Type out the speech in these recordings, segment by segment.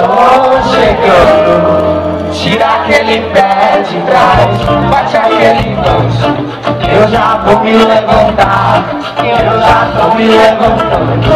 Tô chegando. Tira aquele pé de trás Bate aquele bolso eu já vou me levantar Eu já tô me levantando.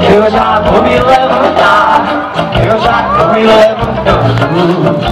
Eu já vou me levantar Eu já tô me levantando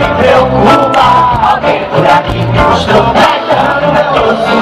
me preocupa por aqui me mostrou. Caetano Veloso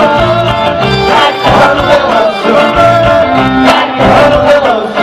Caetano Veloso Caetano Veloso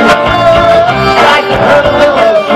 Caetano Veloso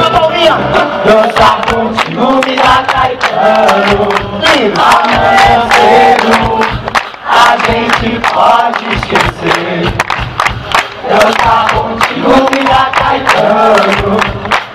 A palminha Dançar contigo me dá Caetano Amanhã cedo A gente pode esquecer Dançar contigo me dá Caetano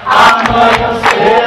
Amanhã cedo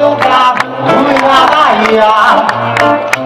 又大，又大呀！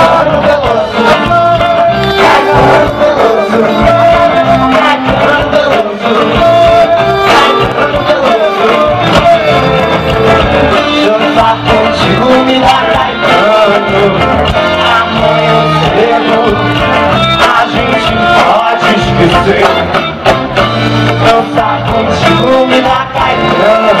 Dançar contigo me dá caetano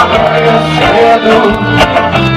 Amanhã cedo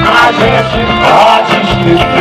A gente pode esquecer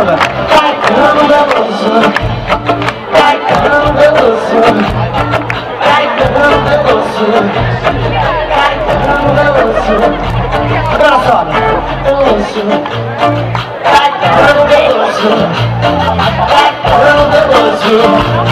samba Caetano Veloso Caetano Veloso Caetano Veloso Caetano Veloso Engraçado Veloso Caetano Veloso Caetano Veloso